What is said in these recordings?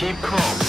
keep calm.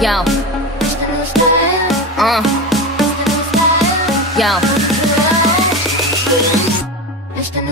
Yo. Uh. Yo.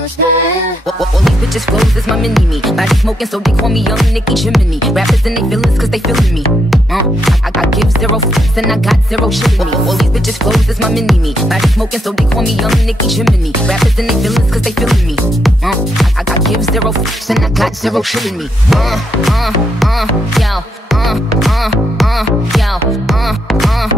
All these bitches flows is my mini me. Body smoking, so they call me Young Nicky Jiminy. Rappers and they feelings, cause they feeling me. Uh, I, got give zero fucks and I got zero shit me. All these bitches flows is my mini me. Body smoking, so they call me Young Nicky Jiminy. Rappers and they feelings, cause they feeling me. Uh, I, got give zero fucks and I got zero shit me. Uh, uh, uh, yo. Uh, uh, uh, yo, uh, uh,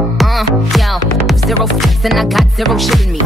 uh, yo. Zero fucks and I got zero shit in me.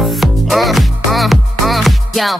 Uh, uh, uh yo,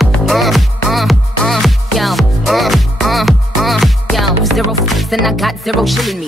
yo, yo. Zero fucks and I got zero shit in me.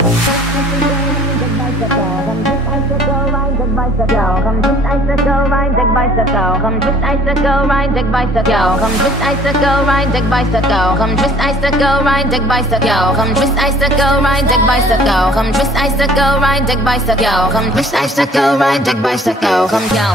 Bicycle, come just go, ride deck bicycle. Come just go, ride deck bicycle. Come just go, ride deck bicycle. Come just go, ride deck bicycle. Come just go, ride deck bicycle. Come just go, ride deck bicycle. Come just go, ride deck bicycle. Come yo,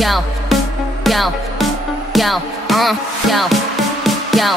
yo, yo yo, uh, yo, yo,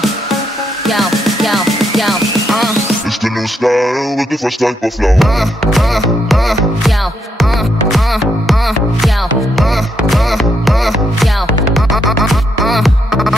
yo, yo, yo, uh. It's the new style with the fresh type of flow. uh, uh, uh, yo, uh, uh, uh, yo, uh, uh, uh, yo, uh, uh, uh,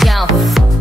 yo,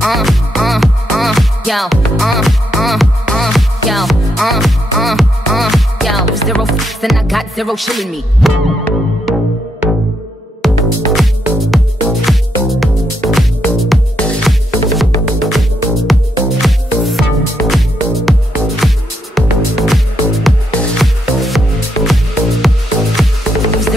uh, uh, uh, yo, uh, uh, uh, yo, uh, uh, uh, yo. Zero and I got zero shilling me.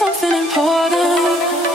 something important.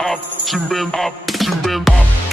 up, zoom up, zoom up.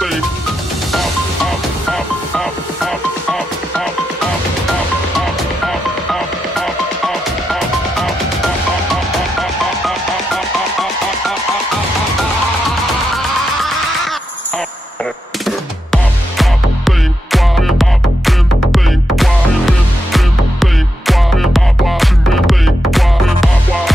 Bye.